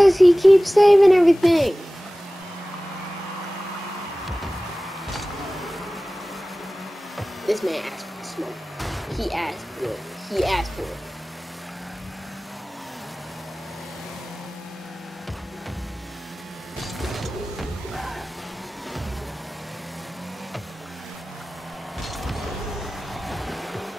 does he keep saving everything? This man asked for smoke. He asked for it. He asked for it.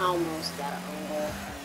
Almost got on goal.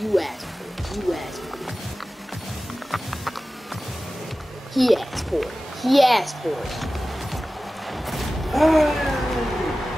You asked for it. You asked for it. He asked for it. He asked for it.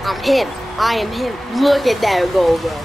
I'm him. I am him. Look at that goal, bro.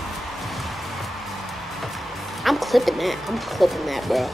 I'm clipping that. I'm clipping that, bro.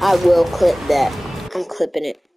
I will clip that. I'm clipping it.